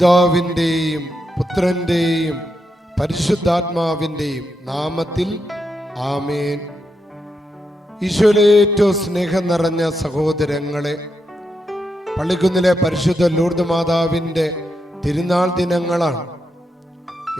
പിതാവിന്റെയും പുത്രന്റെയും പരിശുദ്ധാത്മാവിന്റെയും നാമത്തിൽ ആമേൻ. ഈശോയിലെ ഏറ്റവും സ്നേഹം നിറഞ്ഞ സഹോദരങ്ങളെ പള്ളിക്കുന്നിലെ പരിശുദ്ധ ലൂർദ് മാതാവിന്റെ തിരുനാൾ ദിനങ്ങളാണ്.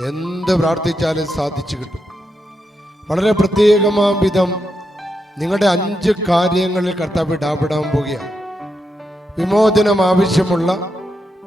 എന്ത് പ്രാർത്ഥിച്ചാലും സാധിച്ചു കിട്ടും. വളരെ പ്രത്യേകമാം വിധം നിങ്ങളുടെ അഞ്ച് കാര്യങ്ങളിൽ കർത്താവ് ഇടാപെടാൻ പോവുകയാണ്. വിമോചനം ആവശ്യമുള്ള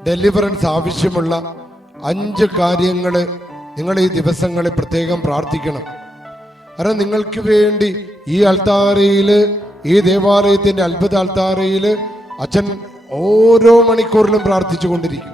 ഡെലിവറൻസ് ആവശ്യമുള്ള അഞ്ച് കാര്യങ്ങൾ നിങ്ങൾ ഈ ദിവസങ്ങളിൽ പ്രത്യേകം പ്രാർത്ഥിക്കണം. കാരണം നിങ്ങൾക്ക് വേണ്ടി ഈ അൽത്താറയിൽ ഈ ദേവാലയത്തിന്റെ അത്ഭുത അൽത്താറയിൽ അച്ഛൻ ഓരോ മണിക്കൂറിലും പ്രാർത്ഥിച്ചു കൊണ്ടിരിക്കും.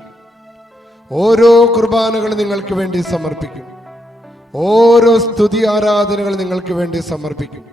ഓരോ കുർബാനകൾ നിങ്ങൾക്ക് വേണ്ടി സമർപ്പിക്കും. ഓരോ സ്തുതി ആരാധനകൾ നിങ്ങൾക്ക് വേണ്ടി സമർപ്പിക്കും.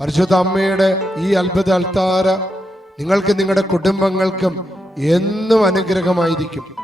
പരിശുദ്ധ അമ്മയുടെ ഈ അത്ഭുത അൾത്താര നിങ്ങൾക്ക് നിങ്ങളുടെ കുടുംബങ്ങൾക്കും എന്നും അനുഗ്രഹമായിരിക്കും.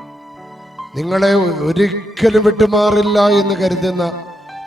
നിങ്ങളെ ഒരിക്കലും വിട്ടുമാറില്ല എന്ന് കരുതുന്ന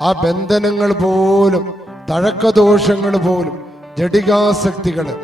ആ ബന്ധനങ്ങൾ പോലും തഴക്കദോഷങ്ങൾ പോലും ജടികാസക്തികൾ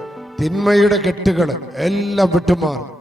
തിന്മയുടെ കെട്ടുകൾ എല്ലാം വിട്ടുമാറും.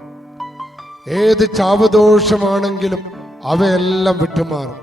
ഏത് ചാവദോഷമാണെങ്കിലും അവയെല്ലാം വിട്ടുമാറും.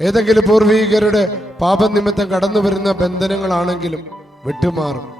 ഏതെങ്കിലും പൂർവീകരുടെ പാപനിമിത്തം കടന്നു വരുന്ന ബന്ധനങ്ങളാണെങ്കിലും വിട്ടുമാറും.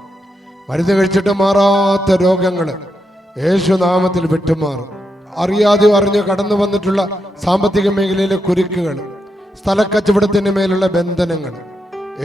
മരുന്ന് കഴിച്ചിട്ട് മാറാത്ത രോഗങ്ങൾ യേശുനാമത്തിൽ വിട്ടുമാറും. അറിയാതെ അറിഞ്ഞ് കടന്നു വന്നിട്ടുള്ള സാമ്പത്തിക മേഖലയിലെ കുരുക്കുകൾ സ്ഥലക്കച്ചവടത്തിന് മേലുള്ള ബന്ധനങ്ങൾ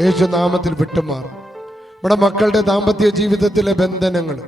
യേശുനാമത്തിൽ വിട്ടുമാറും. നമ്മുടെ മക്കളുടെ ദാമ്പത്യ ജീവിതത്തിലെ ബന്ധനങ്ങൾ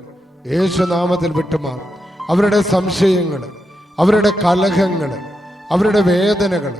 യേശുനാമത്തിൽ വിട്ടുമാറും. അവരുടെ സംശയങ്ങൾ അവരുടെ കലഹങ്ങൾ അവരുടെ വേദനകൾ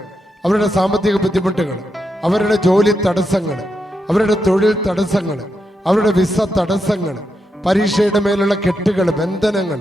അവരുടെ സാമ്പത്തിക ബുദ്ധിമുട്ടുകൾ അവരുടെ ജോലി തടസ്സങ്ങൾ അവരുടെ തൊഴിൽ തടസ്സങ്ങൾ അവരുടെ വിസ തടസ്സങ്ങൾ പരീക്ഷയുടെ മേലുള്ള കെട്ടുകൾ ബന്ധനങ്ങൾ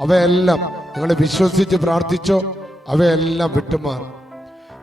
അവയെല്ലാം നിങ്ങൾ വിശ്വസിച്ച് പ്രാർത്ഥിച്ചോ അവയെല്ലാം വിട്ടുമാറും.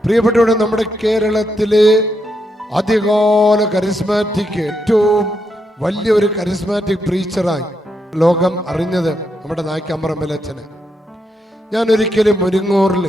പ്രിയപ്പെട്ടവരെ നമ്മുടെ കേരളത്തിലെ ആദ്യകാല കരിസ്മാറ്റിക് ഏറ്റവും വലിയൊരു കരിസ്മാറ്റിക് പ്രീച്ചറായി ലോകം അറിഞ്ഞത് നമ്മുടെ നായ്ക്കമ്പറമ്പലച്ഛന് ഞാൻ ഒരിക്കലും മുരിങ്ങൂറിൽ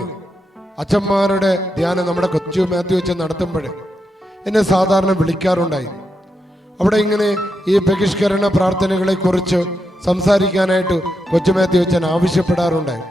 അച്ഛന്മാരുടെ ധ്യാനം നമ്മുടെ കൊച്ചു മാത്യു വെച്ച് നടത്തുമ്പോൾ എന്നെ സാധാരണ വിളിക്കാറുണ്ടായി അവിടെ ഇങ്ങനെ ഈ ബഹിഷ്കരണ പ്രാർത്ഥനകളെ കുറിച്ച് സംസാരിക്കാനായിട്ട് കൊച്ചുമാത്യു അച്ഛൻ ആവശ്യപ്പെടാറുണ്ടായി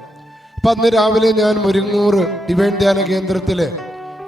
അപ്പൊ അന്ന് രാവിലെ ഞാൻ മുരിങ്ങൂർ ഡിവൈൻ ധ്യാന കേന്ദ്രത്തിൽ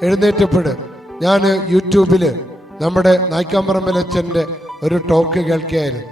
എഴുന്നേറ്റപ്പോൾ ഞാൻ യൂട്യൂബിൽ നമ്മുടെ നായ്ക്കാമ്പറമ്പലച്ചന്റെ ഒരു ടോക്ക് കേൾക്കുകയായിരുന്നു.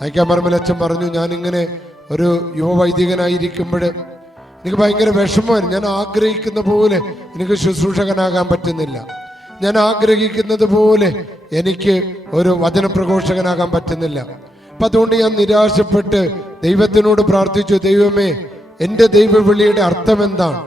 നായ്ക്കാമ്പറമ്പലച്ചൻ പറഞ്ഞു ഞാനിങ്ങനെ ഒരു യുവവൈദികനായിരിക്കുമ്പോൾ എനിക്ക് ഭയങ്കര വിഷമമായിരുന്നു. ഞാൻ ആഗ്രഹിക്കുന്ന പോലെ എനിക്ക് ശുശ്രൂഷകനാകാൻ പറ്റുന്നില്ല. ഞാൻ ആഗ്രഹിക്കുന്നത് പോലെ എനിക്ക് ഒരു വചനപ്രഘോഷകനാകാൻ പറ്റുന്നില്ല. അപ്പൊ അതുകൊണ്ട് ഞാൻ നിരാശപ്പെട്ട് ദൈവത്തിനോട് പ്രാർത്ഥിച്ചു ദൈവമേ എന്റെ ദൈവവിളിയുടെ അർത്ഥം എന്താണ്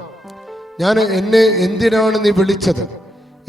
ഞാൻ എന്നെ എന്തിനാണ് നീ വിളിച്ചത്?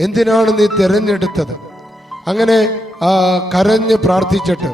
എന്തിനാണ് നീ തിരഞ്ഞെടുത്തത്? അങ്ങനെ കരഞ്ഞ് പ്രാർത്ഥിച്ചിട്ട്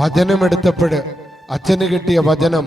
വചനമെടുത്തപ്പോൾ അച്ഛന് കിട്ടിയ വചനം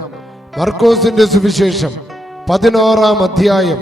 മർക്കോസിന്റെ സുവിശേഷം പതിനാറാം അധ്യായം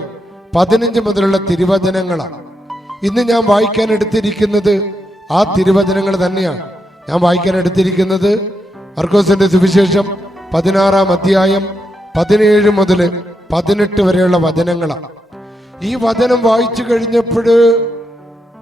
പതിനഞ്ച് മുതലുള്ള തിരുവചനങ്ങളാണ്. ഇന്ന് ഞാൻ വായിക്കാൻ എടുത്തിരിക്കുന്നത് ആ തിരുവചനങ്ങൾ തന്നെയാണ്. ഞാൻ വായിക്കാൻ എടുത്തിരിക്കുന്നത് അർക്കോസിന്റെ സുവിശേഷം പതിനാറാം അധ്യായം പതിനേഴ് മുതൽ പതിനെട്ട് വരെയുള്ള വചനങ്ങളാണ്. ഈ വചനം വായിച്ചു കഴിഞ്ഞപ്പോൾ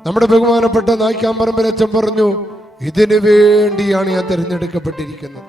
നമ്മുടെ ബഹുമാനപ്പെട്ട നായിക്കാമ്പറമ്പരച്ചൻ പറഞ്ഞു ഇതിനു വേണ്ടിയാണ് ഞാൻ തിരഞ്ഞെടുക്കപ്പെട്ടിരിക്കുന്നത്.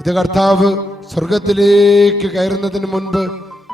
ഇത് കർത്താവ് സ്വർഗത്തിലേക്ക് കയറുന്നതിന് മുൻപ്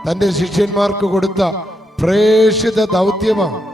തന്റെ ശിഷ്യന്മാർക്ക് കൊടുത്ത പ്രേഷിത ദൗത്യമാണ്.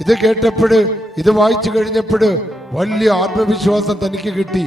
ഇത് കേട്ടപ്പോഴ് ഇത് വായിച്ചു കഴിഞ്ഞപ്പോഴ് വലിയ ആത്മവിശ്വാസം തനിക്ക് കിട്ടി.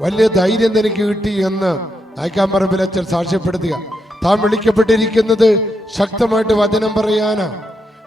വലിയ ധൈര്യം തനിക്ക് കിട്ടി എന്ന് നായ്ക്കാമ്പറമ്പിലച്ചൻ സാക്ഷ്യപ്പെടുത്തുക. താൻ വിളിക്കപ്പെട്ടിരിക്കുന്നത് ശക്തമായിട്ട് വചനം പറയാനാ.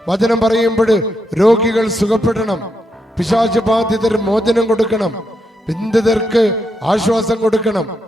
വചനം പറയുമ്പോൾ രോഗികൾ സുഖപ്പെടണം. പിശാച ബാധിതർ മോചനം കൊടുക്കണം. ബിന്ദിതർക്ക് ആശ്വാസം കൊടുക്കണം.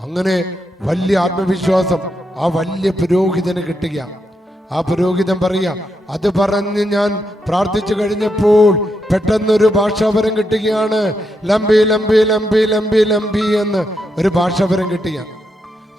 അങ്ങനെ വലിയ ആത്മവിശ്വാസം ആ വലിയ പുരോഹിതന് കിട്ടുക ആ പുരോഹിതൻ പറയാ അത് പറഞ്ഞ് ഞാൻ പ്രാർത്ഥിച്ചു കഴിഞ്ഞപ്പോൾ പെട്ടെന്നൊരു ഭാഷാപരം കിട്ടുകയാണ്. ലംബി ലംബി ലംബി ലംബി ലംബി എന്ന് ഒരു ഭാഷാപരം കിട്ടുക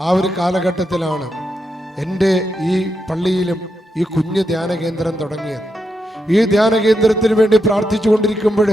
ആ ഒരു കാലഘട്ടത്തിലാണ് എന്റെ ഈ പള്ളിയിലും ഈ കുഞ്ഞു ധ്യാന കേന്ദ്രം തുടങ്ങിയത്. ഈ ധ്യാന കേന്ദ്രത്തിന് വേണ്ടി പ്രാർത്ഥിച്ചു കൊണ്ടിരിക്കുമ്പോൾ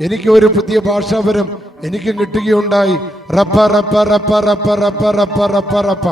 എനിക്ക് ഒരു പുതിയ ഭാഷാപരം എനിക്കും കിട്ടുകയുണ്ടായി. റപ്പ റപ്പ റപ്പ റപ്പ റപ്പ റപ്പ റപ്പ റപ്പ.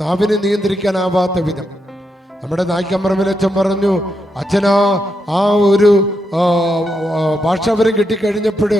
നാവിനെ നിയന്ത്രിക്കാനാവാത്ത വിധം. നമ്മുടെ നായ്ക്കമ്പറമ്പിലച്ഛൻ പറഞ്ഞു അച്ഛനാ ആ ഒരു ഭാഷാപരം കിട്ടിക്കഴിഞ്ഞപ്പോൾ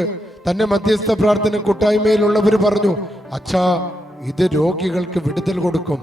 തന്നെ മധ്യസ്ഥ പ്രാർത്ഥന കൂട്ടായ്മയിലുള്ളവർ പറഞ്ഞു അച്ഛാ ഇത് രോഗികൾക്ക് വിടുതൽ കൊടുക്കും.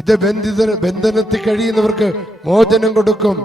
ഇത് ബന്ധിത ബന്ധനത്തിൽ കഴിയുന്നവർക്ക് മോചനം കൊടുക്കും.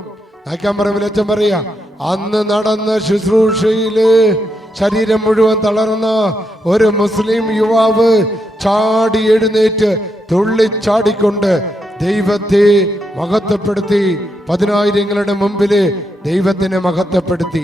നായ്ക്കാമ്പറമ്പിൽ അച്ഛൻ പറയാ അന്ന് നടന്ന ശുശ്രൂഷയിൽ ശരീരം മുഴുവൻ തളർന്ന ഒരു മുസ്ലിം യുവാവ് ചാടി എഴുന്നേറ്റ് തുള്ളിച്ചാടിക്കൊണ്ട് ദൈവത്തെ മഹത്വപ്പെടുത്തി പതിനായിരങ്ങളുടെ മുമ്പിൽ ദൈവത്തിനെ മഹത്വപ്പെടുത്തി.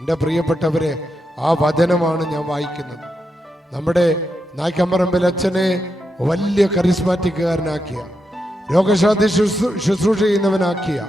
എന്റെ പ്രിയപ്പെട്ടവരെ ആ വചനമാണ് ഞാൻ വായിക്കുന്നത്. നമ്മുടെ നായ്ക്കമ്പറമ്പിൽ അച്ഛനെ വലിയ കരിസ്മാറ്റിക്കുകാരനാക്കിയ രോഗശാന്തി ശുശ്രൂ- ശുശ്രൂഷ ചെയ്യുന്നവനാക്കിയ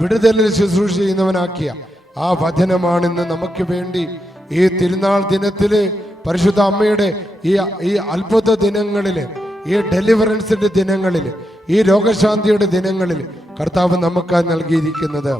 വിടുതലിൽ ശുശ്രൂഷ ചെയ്യുന്നവനാക്കിയ ആ വചനമാണ് ഇന്ന് നമുക്ക് വേണ്ടി ഈ തിരുനാൾ ദിനത്തിൽ പരിശുദ്ധ അമ്മയുടെ ഈ ഈ അത്ഭുത ദിനങ്ങളിൽ ഈ ഡെലിവറൻസിന്റെ ദിനങ്ങളിൽ ഈ രോഗശാന്തിയുടെ ദിനങ്ങളിൽ കർത്താവ് നമുക്കായി നൽകിയിരിക്കുന്നത്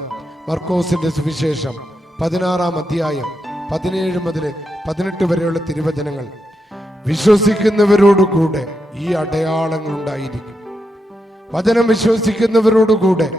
മർക്കോസിന്റെ സുവിശേഷം പതിനാറാം അധ്യായം പതിനേഴ് മുതൽ പതിനെട്ട് വരെയുള്ള തിരുവചനങ്ങൾ. വിശ്വസിക്കുന്നവരോടുകൂടെ ഈ അടയാളങ്ങൾ ഉണ്ടായിരിക്കും. വചനം വിശ്വസിക്കുന്നവരോടുകൂടെ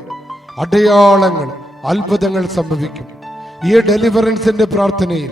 അടയാളങ്ങൾ അത്ഭുതങ്ങൾ സംഭവിക്കും. ഈ ഡെലിവറൻസിന്റെ പ്രാർത്ഥനയിൽ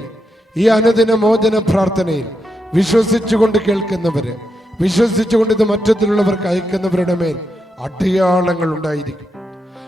ഈ അനുദിന മോചന പ്രാർത്ഥനയിൽ വിശ്വസിച്ചുകൊണ്ട് കേൾക്കുന്നവര് വിശ്വസിച്ചുകൊണ്ട് ഇത് മറ്റത്തിലുള്ളവർക്ക് അയക്കുന്നവരുടെ മേൽ അടയാളങ്ങൾ ഉണ്ടായിരിക്കും.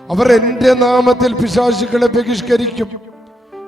അവർ എന്റെ നാമത്തിൽ പിശാശുക്കളെ ബഹിഷ്കരിക്കും.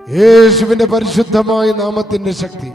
യേശുവിന്റെ പരിശുദ്ധമായ നാമത്തിന്റെ ശക്തി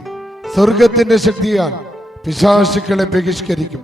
സ്വർഗത്തിന്റെ ശക്തിയാൽ പിശാശുക്കളെ ബഹിഷ്കരിക്കും.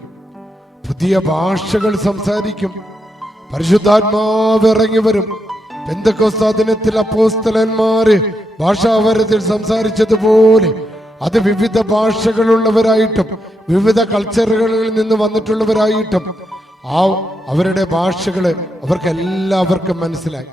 പുതിയ ഭാഷകൾ സംസാരിക്കും. പരിശുദ്ധാത്മാവ് ഇറങ്ങി വരും. പെന്തക്കോസ്താ ദിനത്തിൽ അപ്പോസ്തലന്മാര് ഭാഷാവരത്തിൽ സംസാരിച്ചതുപോലെ അത് വിവിധ ഭാഷകളുള്ളവരായിട്ടും വിവിധ കൾച്ചറുകളിൽ നിന്ന് വന്നിട്ടുള്ളവരായിട്ടും ആ അവരുടെ ഭാഷകൾ അവർക്ക് എല്ലാവർക്കും മനസ്സിലായി.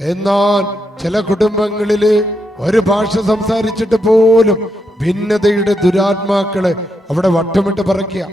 എന്നാൽ ചില കുടുംബങ്ങളിൽ ഒരു ഭാഷ സംസാരിച്ചിട്ട് പോലും ഭിന്നതയുടെ ദുരാത്മാക്കൾ അവിടെ വട്ടമിട്ട് പറയ്ക്കുക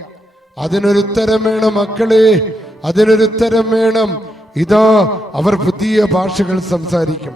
അതിനൊരുത്തരം വേണം മക്കളെ അതിനൊരുത്തരം വേണം ഇതാ അവർ പുതിയ ഭാഷകൾ സംസാരിക്കും.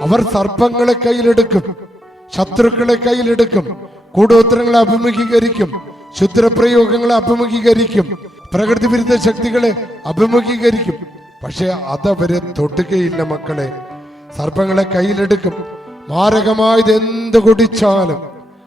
അവർ സർപ്പങ്ങളെ കയ്യിലെടുക്കും. ശത്രുക്കളെ കയ്യിലെടുക്കും കൂടോത്രങ്ങളെ അഭിമുഖീകരിക്കും ശുദ്രപ്രയോഗങ്ങളെ അഭിമുഖീകരിക്കും പ്രകൃതി വിരുദ്ധ ശക്തികളെ അഭിമുഖീകരിക്കും. പക്ഷെ അതവരെ തൊട്ടുകയില്ല മക്കളെ. സർപ്പങ്ങളെ കയ്യിലെടുക്കും മാരകമായത് എന്ത് കുടിച്ചാലും.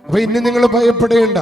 അപ്പൊ ഇനി നിങ്ങൾ ഭയപ്പെടേണ്ട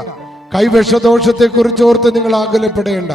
കൈവിഷദോഷത്തെ കുറിച്ച് ഓർത്ത് നിങ്ങൾ ആകുലപ്പെടേണ്ട.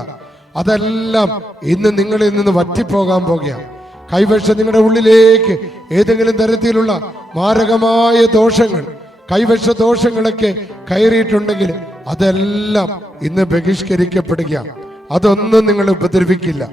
അതെല്ലാം ഇന്ന് നിങ്ങളിൽ നിന്ന് വറ്റിപ്പോകാൻ പോകുകയാണ്. കൈവശം നിങ്ങളുടെ ഉള്ളിലേക്ക് ഏതെങ്കിലും തരത്തിലുള്ള മാരകമായ ദോഷങ്ങൾ കൈവശ ദോഷങ്ങളൊക്കെ കയറിയിട്ടുണ്ടെങ്കിൽ അതെല്ലാം ഇന്ന് ബഹിഷ്കരിക്കപ്പെടുകയാണ്. അതൊന്നും നിങ്ങൾ ഉപദ്രവിക്കില്ല.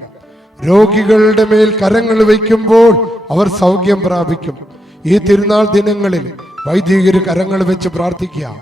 രോഗികളുടെ മേൽ കരങ്ങൾ വയ്ക്കുമ്പോൾ അവർ സൗഖ്യം പ്രാപിക്കും. ഈ തിരുനാൾ ദിനങ്ങളിൽ വൈദികർ കരങ്ങൾ വെച്ച് പ്രാർത്ഥിക്കുക.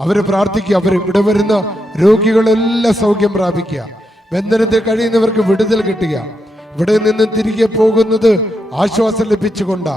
അവർ പ്രാർത്ഥിക്കുക അവർ ഇവിടെ വരുന്ന രോഗികളെല്ലാം സൗഖ്യം പ്രാപിക്കുക. ബന്ധനത്തിൽ കഴിയുന്നവർക്ക് വിടുതൽ കിട്ടുക. ഇവിടെ നിന്ന് തിരികെ പോകുന്നത് ആശ്വാസം ലഭിച്ചുകൊണ്ട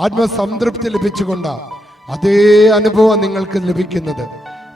ആത്മസംതൃപ്തി ലഭിച്ചുകൊണ്ട. അതേ അനുഭവം നിങ്ങൾക്ക് ലഭിക്കുന്നത്.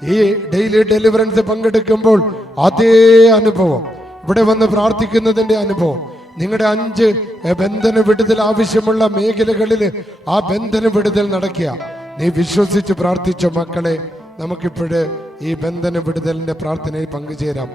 ഈ ഡെയിലി ഡെലിവറൻസ് പങ്കെടുക്കുമ്പോൾ അതേ അനുഭവം. ഇവിടെ വന്ന് പ്രാർത്ഥിക്കുന്നതിന്റെ അനുഭവം. നിങ്ങളുടെ അഞ്ച് ബന്ധന വിടുതൽ ആവശ്യമുള്ള മേഖലകളിൽ ആ ബന്ധന വിടുതൽ നടക്കുക. നീ വിശ്വസിച്ച് പ്രാർത്ഥിച്ച മക്കളെ നമുക്കിപ്പോഴ് ഈ ബന്ധന വിടുതലിന്റെ പ്രാർത്ഥനയിൽ പങ്കുചേരാം.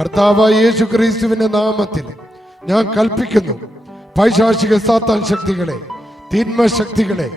കർത്താവായ യേശു ക്രിസ്തുവിന്റെ നാമത്തിൽ ഞാൻ കൽപ്പിക്കുന്നു. പൈശാചിക സാത്താൻ ശക്തികളെ തിന്മ ശക്തികളെ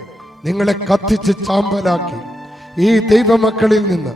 നിങ്ങളെ കത്തിച്ച് ചാമ്പലാക്കി. ഈ ദൈവമക്കളിൽ നിന്ന്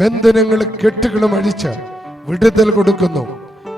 ബന്ധനങ്ങളും കെട്ടുകളും അഴിച്ച് വിടുതൽ കൊടുക്കുന്നു.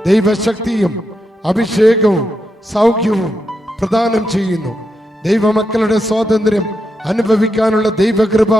ദൈവശക്തിയും അഭിഷേകവും സൗഖ്യവും പ്രദാനം ചെയ്യുന്നു. ദൈവമക്കളുടെ സ്വാതന്ത്ര്യം അനുഭവിക്കാനുള്ള ദൈവകൃപ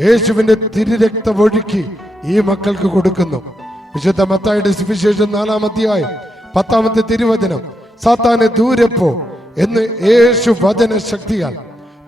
യേശുവിന്റെ തിരുരക്തമൊഴുക്കി ഈ മക്കൾക്ക് കൊടുക്കുന്നു. വിശുദ്ധ മത്തായുടെ സുവിശേഷം നാലാം അധ്യായം പത്താമത്തെ തിരുവചനം സാത്താനെ ദൂരപ്പോ എന്ന് യേശു വചന ശക്തിയാൽ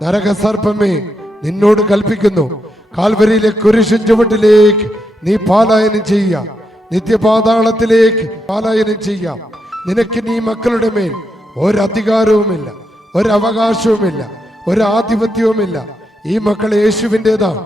നരകസർപ്പമേ നിന്നോട് കൽപ്പിക്കുന്നു കാൽവരിയിലെ കുരിശും ചുവട്ടിലേക്ക് നീ പാലായനം ചെയ്യാം നിത്യപാതാളത്തിലേക്ക് പാലായനം ചെയ്യാം നിനക്ക് നീ മക്കളുടെ മേൽ ഒരധികാരവുമില്ല ഒരവകാശവുമില്ല ഒരാധിപത്യവുമില്ല. ഈ മക്കൾ യേശുവിന്റെതാണ്.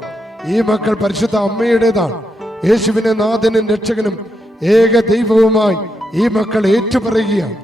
ഈ മക്കൾ പരിശുദ്ധ അമ്മയുടേതാണ്. യേശുവിനെ നാഥനും രക്ഷകനും ഏക ദൈവവുമായി ഈ മക്കൾ ഏറ്റുപറയുകയാണ്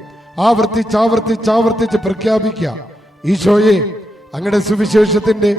ആവർത്തിച്ച് ആവർത്തിച്ച് ആവർത്തിച്ച് പ്രഖ്യാപിക്കുക. ഈശോയെ അങ്ങയുടെ സുവിശേഷത്തിന്റെ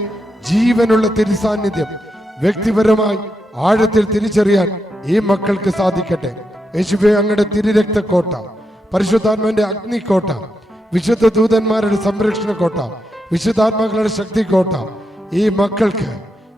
ജീവനുള്ള തിരുസാന്നിധ്യം വ്യക്തിപരമായി ആഴത്തിൽ തിരിച്ചറിയാൻ ഈ മക്കൾക്ക് സാധിക്കട്ടെ. യേശുവെ അങ്ങയുടെ തിരുരക്തക്കോട്ട പരിശുദ്ധാത്മാവിന്റെ അഗ്നിക്കോട്ട വിശുദ്ധ ദൂതന്മാരുടെ സംരക്ഷണ കോട്ട വിശുദ്ധാത്മാക്കളുടെ ശക്തി കോട്ട ഈ മക്കൾക്ക്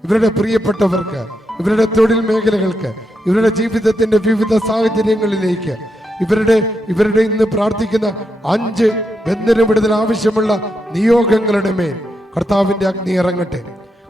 ഇവരുടെ പ്രിയപ്പെട്ടവർക്ക് ഇവരുടെ തൊഴിൽ മേഖലകൾക്ക് ഇവരുടെ ജീവിതത്തിന്റെ വിവിധ സാഹചര്യങ്ങളിലേക്ക് ഇവരുടെ ഇവരുടെ ഇന്ന് പ്രാർത്ഥിക്കുന്ന അഞ്ച് ബന്ധന വിടുതൽ ആവശ്യമുള്ള നിയോഗങ്ങളുടെ മേൽ കർത്താവിന്റെ അഗ്നി ഇറങ്ങട്ടെ.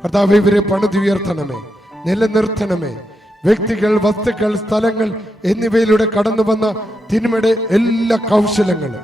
കർത്താവ് ഇവരെ പണിതുയർത്തണമേ നിലനിർത്തണമേ. വ്യക്തികൾ വസ്തുക്കൾ സ്ഥലങ്ങൾ എന്നിവയിലൂടെ കടന്നു വന്ന തിന്മയുടെ എല്ലാ കൗശലങ്ങളും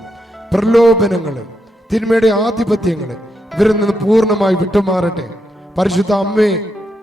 പ്രലോഭനങ്ങളും തിന്മയുടെ ആധിപത്യങ്ങൾ ഇവരിൽ നിന്ന് പൂർണമായി വിട്ടുമാറട്ടെ. പരിശുദ്ധ അമ്മേ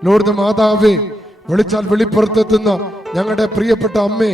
ലോർദ് മാതാവേ വിളിച്ചാൽ വെളിപ്പുറത്തെത്തുന്ന ഞങ്ങളുടെ പ്രിയപ്പെട്ട അമ്മേ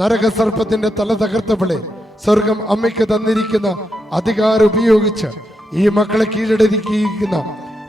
നരകസർപ്പത്തിന്റെ തല തകർത്തവളെ സ്വർഗം അമ്മയ്ക്ക് തന്നിരിക്കുന്ന അധികാരം ഉപയോഗിച്ച് ഈ മക്കളെ കീഴടക്കിയിരിക്കുന്ന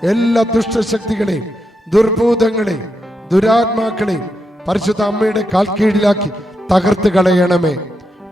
എല്ലാ ദുഷ്ടശക്തികളെയും ദുർഭൂതങ്ങളെയും ദുരാത്മാക്കളെയും പരിശുദ്ധ അമ്മയുടെ കാൽ കീഴിലാക്കി തകർത്ത് കളയണമേ.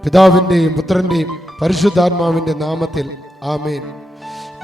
പിതാവിന്റെയും പുത്രന്റെയും പരിശുദ്ധാത്മാവിന്റെ നാമത്തിൽ ആമേൻ.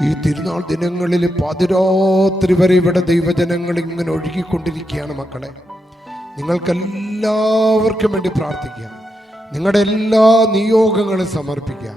ഈ തിരുനാൾ ദിനങ്ങളിൽ പാതിരാത്രി വരെ ഇവിടെ ദൈവജനങ്ങൾ ഇങ്ങനെ ഒഴുകിക്കൊണ്ടിരിക്കുകയാണ് മക്കളെ. നിങ്ങൾക്കെല്ലാവർക്കും വേണ്ടി പ്രാർത്ഥിക്കുക നിങ്ങളുടെ എല്ലാ നിയോഗങ്ങളും സമർപ്പിക്കുക.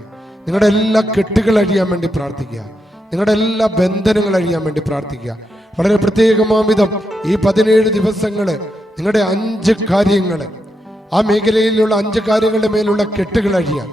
നിങ്ങളുടെ എല്ലാ കെട്ടുകൾ അഴിയാൻ വേണ്ടി പ്രാർത്ഥിക്കുക. നിങ്ങളുടെ എല്ലാ ബന്ധനങ്ങൾ അഴിയാൻ വേണ്ടി പ്രാർത്ഥിക്കുക. വളരെ പ്രത്യേകമാവിധം ഈ പതിനേഴ് ദിവസങ്ങൾ നിങ്ങളുടെ അഞ്ച് കാര്യങ്ങൾ ആ മേഖലയിലുള്ള അഞ്ച് കാര്യങ്ങളുടെ മേലുള്ള കെട്ടുകൾ അഴിയാൻ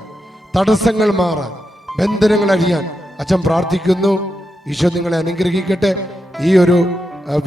തടസ്സങ്ങൾ മാറാൻ ബന്ധനങ്ങൾ അഴിയാൻ അച്ഛൻ പ്രാർത്ഥിക്കുന്നു. ഈശോ നിങ്ങളെ അനുഗ്രഹിക്കട്ടെ. ഈ ഒരു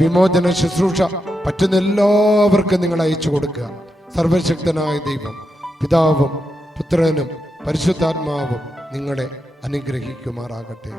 വിമോചന ശുശ്രൂഷ പറ്റുന്ന എല്ലാവർക്കും നിങ്ങൾ അയച്ചു കൊടുക്കുക. സർവശക്തനായ ദൈവം. പിതാവും പുത്രനും പരിശുദ്ധാത്മാവും നിങ്ങളെ അനുഗ്രഹിക്കുമാറാകട്ടെ.